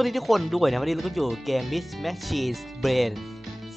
วัสดีทุกคนด้วยนะวันนี้เราก็อยู่เกม Miss Machines Brain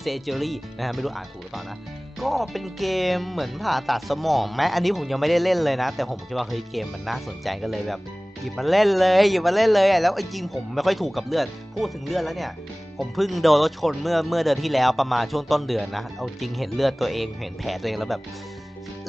Surgery นะฮะไม่รู้อ่านถูกหรือเปล่านะ ก็เป็นเกมเหมือนผ่าตัดสมองไหมอันนี้ผมยังไม่ได้เล่นเลยนะ แต่ผมคิดว่าเฮ้ยเกมมันน่าสนใจก็เลยแบบหยิบมาเล่นเลยหยิบมาเล่นเลยอะแล้วจริงผมไม่ค่อยถูกกับเลือดพูดถึงเลือดแล้วเนี่ยผมเพิ่งโดนรถชนเมื่อเมื่อเดือนที่แล้วประมาณช่วงต้นเดือนนะเอาจริงเห็นเลือดตัวเองเห็นแผลตัวเองแล้วแบบ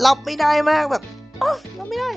รับไม่ได้มากแบบอ๊ะรับไม่ได้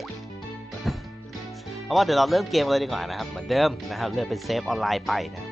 เอาว่าเดี๋ยวเราเริ่มเกมเลยดีกว่านะครับ เหมือนเดิมนะครับเลือกเป็นเซฟออนไลน์ไปนะ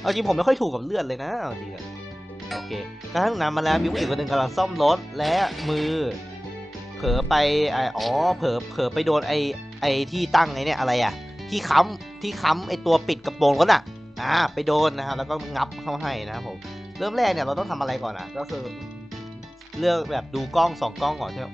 เอาจริงผมไม่ค่อยถูกกับเลือดเลยนะเอาจริงอะโอเคกระทั่งนั้นมาแล้วมีผู้หญิงคนหนึ่งกำลังซ่อมรถและมือ เผลอไปอ๋อเผลอเผลอไปโดนไอไอที่ตั้งไอเนี่ยอะไรอะที่ค้ำที่ค้ำไอตัวปิดกระโปรงรถอะอ่าไปโดนนะครับแล้วก็งับเข้าให้นะครับผมเริ่มแรกเนี่ยเราต้องทำอะไรก่อนอะก็คือ เลือกแบบดูกล้องสองกล้องก่อนใช่ไหม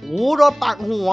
โอ้โดนปักหัว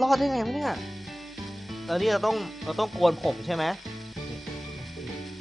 รอดได้ไงวะเนี่ยแล้วนี่เราต้องเราต้องกวนผมใช่ไหม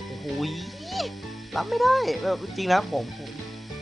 โอ้โหยรับไม่ได้แบบจริงนะผมผม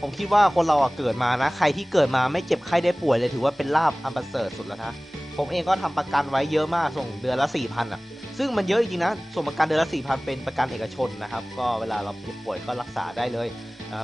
ผมคิดว่าคนเราอะเกิดมานะ ใครที่เกิดมาไม่เจ็บไข้ได้ป่วยเลยถือว่าเป็นลาบอันประเสริฐสุดแล้วนะผมเองก็ทำประกันไว้เยอะมากส่งเดือนละสี่พันอะ ซึ่งมันเยอะจริงนะ ส่วนประกันเดือนละสี่พันเป็นประกันเอกชนนะครับ ก็เวลาเราเจ็บป่วยก็รักษาได้เลย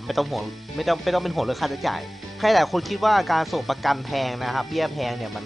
ไม่ต้องห่วงไม่ต้องไม่ต้องเป็นห่วงเรื่องค่าใช้จ่าย ใครหลายคนคิดว่าการส่งประกันแพงนะครับเบี้ยแพงเนี่ยมัน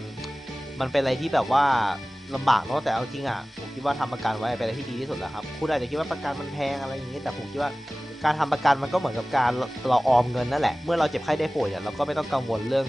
มันเป็นอะไรที่แบบว่าลำบากเนาะแต่เอาจริงอะผมคิดว่าทำประกันไว้เป็นอะไรที่ดีที่สุดแล้วครับคุณอาจจะคิดว่าประกันมันแพงอะไรอย่างนี้แต่ผมคิดว่าการทำประกันมันก็เหมือนกับการเราออมเงินนั่นแหละเมื่อเราเจ็บไข้ได้ป่วยเนี่ยเราก็ไม่ต้องกังวลเรื่อง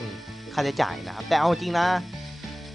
ค่าใช้จ่ายนะครับ แต่เอาจริงนะ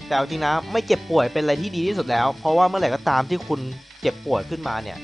แต่เอาจริงนะ ไม่เจ็บป่วยเป็นอะไรที่ดีที่สุดแล้ว เพราะว่าเมื่อไหร่ก็ตามที่คุณเจ็บป่วยขึ้นมาเนี่ย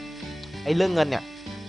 ไอ้เรื่องเงินเนี่ย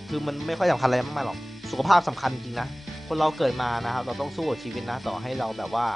คือมันไม่ค่อยสำคัญอะไรมากหรอกสุขภาพสำคัญจริงนะ คนเราเกิดมานะครับ เราต้องสู้กับชีวิตนะต่อให้เราแบบว่า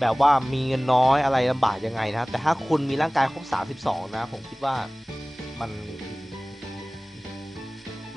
แบบว่ามีเงินน้อยอะไรลำบากยังไงนะแต่ถ้าคุณมีร่างกายครบ32 นะ ผมคิดว่ามัน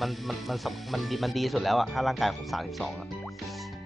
มันมันมันมันดีมันดีสุดแล้วอะถ้าร่างกายครบ32อะ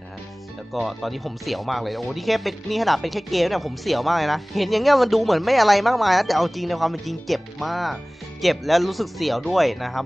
นะฮะแล้วก็ตอนนี้ผมเสียวมากเลยโอ้นี่แค่เป็นนี่ขนาดเป็นแค่เกมเนี่ยผมเสียวมากเลยนะเห็นอย่างเงี้ยมันดูเหมือนไม่อะไรมากมายนะแต่เอาจริงในความเป็นจริงเจ็บมาก เจ็บแล้วรู้สึกเสียวด้วยนะครับ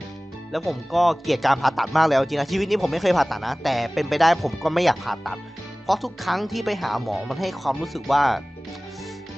แล้วผมก็เกลียดการผ่าตัดมากเลยเอาจริงนะชีวิตนี้ผมไม่เคยผ่าตัดนะ แต่เป็นไปได้ผมก็ไม่อยากผ่าตัด เพราะทุกครั้งที่ไปหาหมอมันให้ความรู้สึกว่า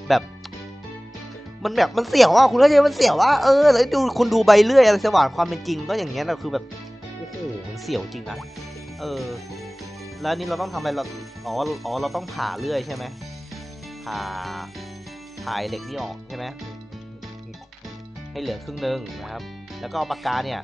แบบ มันแบบมันเสียวอะคุณเข้าใจมันเสียวว่าเออแล้วดูคุณดูใบเลื่อยอะไรสว่างความเป็นจริง ก็อย่างเงี้ยนะคือแบบโอ้โหมันเสียวจริงนะเออ แล้วนี่เราต้องทำอะไรเราอ๋ออ๋อเราต้องผ่าเลื่อยใช่ไหมผ่าผ่าเหล็กนี่ออกใช่ไหมให้เหลือครึ่งหนึงนะครับ แล้วก็เอาปากกาเนี่ย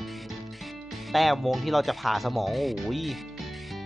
แต้มวงที่เราจะผ่าสมองโอ้ย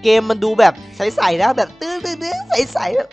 เกมมันดูแบบใสๆนะแบบตื้อตื้อตื้อใสๆแบบ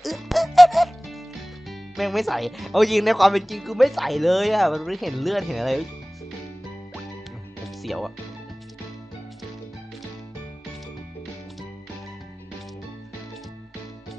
แม่งไม่ใสเอาจริงในความเป็นจริงคือไม่ใสเลยอะมันไม่เห็นเลือดเห็นอะไรเสียวอะ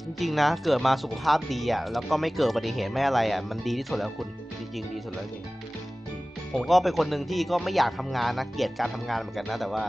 จริงๆนะ เกิดมาสุขภาพดีอะแล้วก็ไม่เกิดอุบัติเหตุไม่อะไรอะมันดีที่สุดแล้วคุณ จริงๆ ดีที่สุดแล้วจริง ผมก็เป็นคนหนึ่งที่ก็ไม่อยากทำงานนะเกลียดการทำงานเหมือนกันนะ แต่ว่า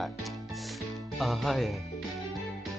เออ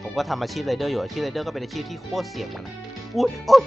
ผมก็ทำอาชีพไรเดอร์อยู่อาชีพไรเดอร์ก็เป็นอาชีพที่โคตรเสี่ยงนะอุ้ยโอ๊ย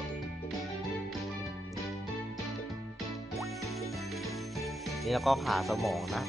นี่แล้วก็ผ่าสมองนะ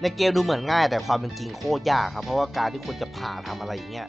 ในเกมดูเหมือนง่ายแต่ความเป็นจริงโคตรยากครับ เพราะว่าการที่คุณจะผ่าทำอะไรอย่างเงี้ย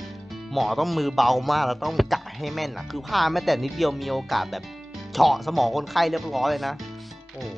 หมอต้องมือเบามากแล้วต้องก ให้แม่นอะคือพลาดแม้แต่นิดเดียวมีโอกาสแบบเฉาะสมองคนไข้เรียบร้อยเลยนะ โอ้โห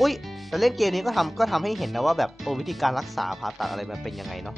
อุ้ยแต่เล่นเกมนี้ก็ทำก็ทำให้เห็นนะว่าแบบโอ้วิธีการรักษาผ่าตัดอะไรมันเป็นยังไงเนาะ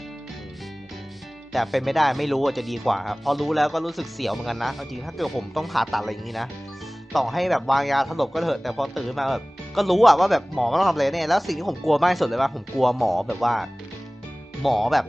แต่เป็นไม่ได้ไม่รู้จะดีกว่าครับพอรู้แล้วก็รู้สึกเสียวเหมือนกันนะจริงถ้าเกิดผมต้องผ่าตัดอะไรอย่างนี้นะต่อให้แบบวางยาสลบก็เถอะแต่พอตื่นมาแบบ ก็รู้อะว่าแบบหมอมันต้องทำอะไรเนี่ยแล้วสิ่งที่ผมกลัวมากสุดเลยว่าผมกลัวหมอแบบว่า หมอแบบ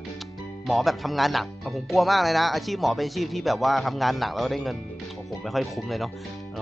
หมอแบบทำงานหนักผมกลัวมากเลยนะ อาชีพหมอเป็นอาชีพที่แบบว่าทำงานหนักแล้วได้เงินโอ้โหไม่ค่อยคุ้มเลยเนาะ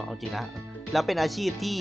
เอาจริงนะแล้วเป็นอาชีพที่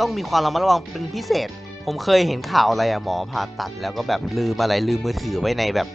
ต้องมีความระมัดระวังเป็นพิเศษ ผมเคยเห็นข่าวอะไรอะหมอผ่าตัดแล้วก็แบบลืมอะไรลืมมือถือไว้ในแบบ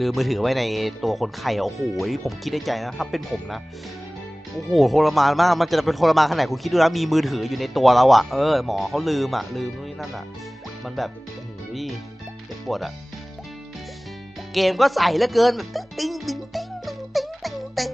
ลืมมือถือไว้ในตัวคนไข้โอ้โหผมคิดในใจนะถ้าเป็นผมนะโอ้โหทรมานมาก มันจะเป็นทรมานขนาดคุณคิดดูนะมีมือถืออยู่ในตัวเราอะเออหมอเขาลืมอะลืมนู่นนี่นั่นอะมันแบบโอ้โหเจ็บปวดอะ เกมก็ใส่เหลือเกินแบบติ้งติ้งติ้งติ้งติ้งติ้งติ้ง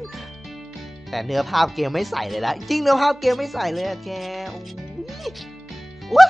แต่เนื้อภาพเกมไม่ใส่เลยละจริงเนื้อภาพเกมไม่ใส่เลยอะแกโอ้ยอุ๊ย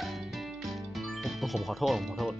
ผมขอโทษผมขอโทษ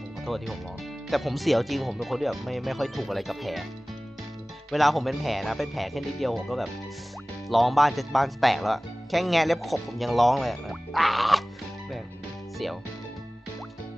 ผมขอโทษที่ผมร้องแต่ผมเสียวจริงผมเป็นคนที่แบบไม่ไม่ค่อยถูกอะไรกับแผลเวลาผมเป็นแผลนะเป็นแผลแค่นิดเดียวผมก็แบบร้องบ้านจะบ้านจะแตกแล้วแค่แงะเล็บขบผมยังร้องเลยแบบอ้าแม่งเสียว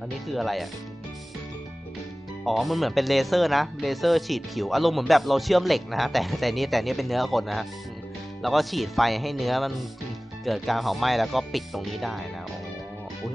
อันนี้คืออะไรอะ อ๋อ มันเหมือนเป็นเลเซอร์นะ เลเซอร์ฉีดผิว อารมณ์เหมือนแบบเราเชื่อมเหล็กนะฮะ แต่แต่นี่แต่นี่เป็นเนื้อคนนะฮะ แล้วก็ฉีดไฟให้เนื้อมันเกิดการเผาไหม้แล้วก็ปิดตรงนี้ได้นะ อ๋ออุ๊ย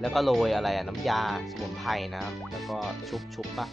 แล้วก็โรยอะไรอะน้ำยาสมุนไพรนะ แล้วก็ชุบชุบปะ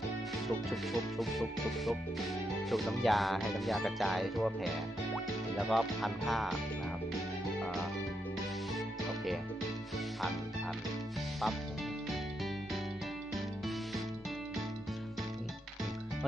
ชุบชุบชุบชุบชุบชุบชุบชุบน้ำยาให้น้ำยากระจายทั่วแผลแล้วก็พันผ้านะครับอ่าโอเค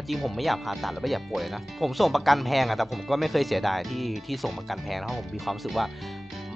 จริงผมไม่อยากผ่าตัดแล้วไม่อยากป่วยนะ ผมส่งประกันแพงอะแต่ผมก็ไม่เคยเสียดายที่ที่ส่งประกันแพงเพราะผมมีความรู้สึกว่า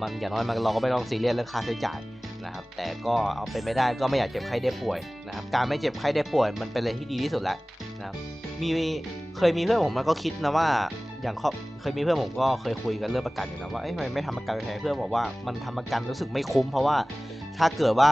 มันอย่างน้อยมันเราก็ไม่ต้องซีเรียสเรื่องค่าใช้จ่ายนะครับ แต่ก็เอาเป็นไม่ได้ก็ไม่อยากเจ็บไข้ได้ป่วยนะครับ การไม่เจ็บไข้ได้ป่วยมันเป็นอะไรที่ดีที่สุดแล้วนะครับมีเคยมีเพื่อนผมมันก็คิดนะว่าอย่างเขาเคยมีเพื่อนผมก็เคยคุยกันเรื่องประกันอยู่นะว่าเอ้ยทำไมไม่ทำประกันแทนเพื่อนบอกว่ามันทำประกันรู้สึกไม่คุ้มเพราะว่าถ้าเกิดว่า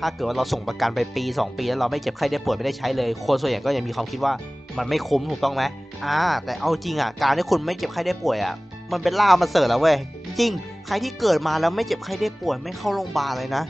ถ้าเกิดว่าเราส่งประกันไปปี 2 ปีแล้วเราไม่เจ็บไข้ได้ป่วยไม่ได้ใช้เลยคนส่วนใหญ่ก็ยังมีความคิดว่า มันไม่คุ้มถูกต้องไหมอ่า แต่เอาจริงอะ การที่คุณไม่เจ็บไข้ได้ป่วยอะ มันเป็นล่ามาเสิร์ฟแล้วเว้ย จริง ใครที่เกิดมาแล้วไม่เจ็บไข้ได้ป่วย ไม่เข้าโรงพยาบาลเลยนะ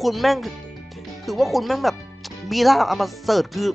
คุณแม่ง ถือว่าคุณแม่งแบบมีลาเอามาเสิร์ชคือ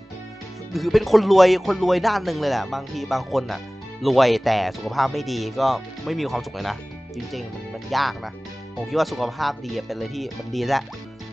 ถือเป็นคนรวยคนรวยด้านหนึ่งเลยแหละ บางทีบางคนอะ รวยแต่สุขภาพไม่ดีก็ไม่มีความสุขเลยนะ จริง ๆ มันมันยากนะ ผมคิดว่าสุขภาพดีเป็นเลยที่มันดีแล้ว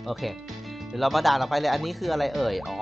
โอเค เดี๋ยวเรามาด่าเราไปเลย อันนี้คืออะไรเอ่ย อ๋อ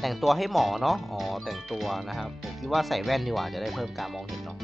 แต่งตัวให้หมอเนาะ อ๋อ แต่งตัวนะครับ ผมคิดว่าใส่แว่นดีกว่าจะได้เพิ่มการมองเห็นเนาะ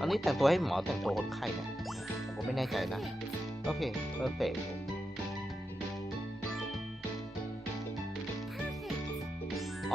อันนี้แต่งตัวให้หมอแต่งตัวคนไข้เนี่ยผมไม่แน่ใจนะ โอเคเพอร์เฟก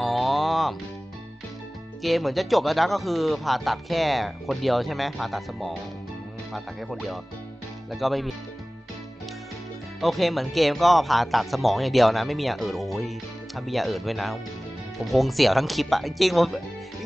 อ๋อ เกมเหมือนจะจบแล้วนะก็คือผ่าตัดแค่คนเดียวใช่ไหมผ่าตัดสมองผ่าตัดแค่คนเดียว แล้วก็ไม่มี โอเคเหมือนเกมก็ผ่าตัดสมองอย่างเดียวนะ ไม่มีอย่างอื่นโอ้ยถ้ามีอย่างอื่นด้วยนะ ผมคงเสียวทั้งคลิปอะจริงผม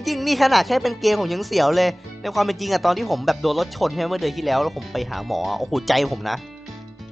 จริงนี่ขนาดแค่เป็นเกมผมยังเสียวเลย ในความเป็นจริงอะตอนที่ผมแบบโดนรถชนใช่ไหมเมื่อเดือนที่แล้วแล้วผมไปหาหมอโอ้โหใจผมนะ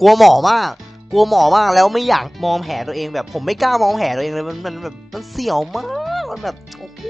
กลัวหมอมาก กลัวหมอมากแล้วไม่อยากมองแผลตัวเองแบบผมไม่กล้ามองแผลตัวเองเลยมันมันแบบมันเสียวมากมันแบบโอ้โห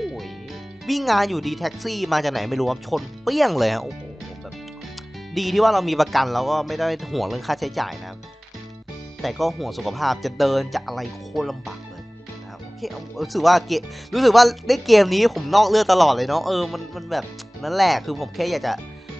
วิ่งงานอยู่ดีแท็กซี่มาจากไหนไม่รู้ครับชนเปี้ยงเลยฮะโอ้โหแบบดีที่ว่าเรามีประกันแล้วก็ไม่ได้ห่วงเรื่องค่าใช้จ่ายนะ แต่ก็ห่วงสุขภาพจะเดินจะอะไรโคตรลำบากเลยนะครับโอเครู้สึกว่าเกมรู้สึกว่าในเกมนี้ผมนอกเรื่องตลอดเลยเนาะเออมันมันแบบนั่นแหละคือผมแค่อยากจะ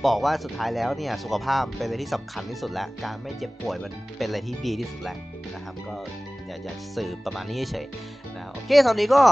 บอกว่าสุดท้ายแล้วเนี่ยสุขภาพเป็นอะไรที่สำคัญที่สุดแล้ว การไม่เจ็บป่วยมันเป็นอะไรที่ดีที่สุดแล้วนะครับก็อยากจะสื่อประมาณนี้เฉยนะโอเคตอนนี้ก็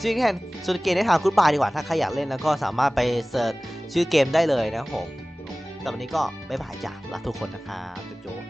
ชื่อแค่สุดเกมได้ทางคุณบายดีกว่าถ้าใครอยากเล่นแล้วก็สามารถไปเสิร์ชชื่อเกมได้เลยนะผมแต่วันนี้ก็บ๊ายบายจ้ะรักทุกคนนะครับจุ๊บ